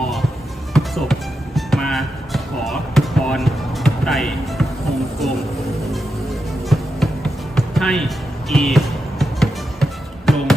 อศพมาขอพรไต่ฮงคงให้อีลง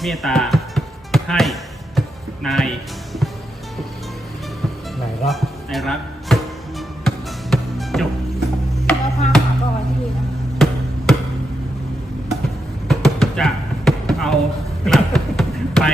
เมตตาให้นายนายรักนายรักจบแล้วพาขาบอยที่นะจะเอากลับไป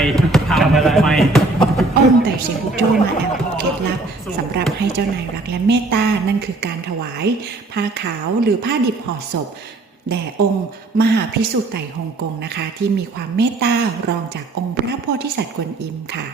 ทำอะไร ส่เสียพุโจ้มาแอบบอกเคล็ดลับสำหรับให้เจ้านายรักและเมตตา นั่นคือการถวาย ผ้าขาวหรือผ้าดิบห่อศพแด่องค์ มหาพิสุทธิ์ไต่ฮ่องกงนะคะ ที่มีความเมตตารองจากองค์พระโพธิสัตว์กวนอิมค่ะ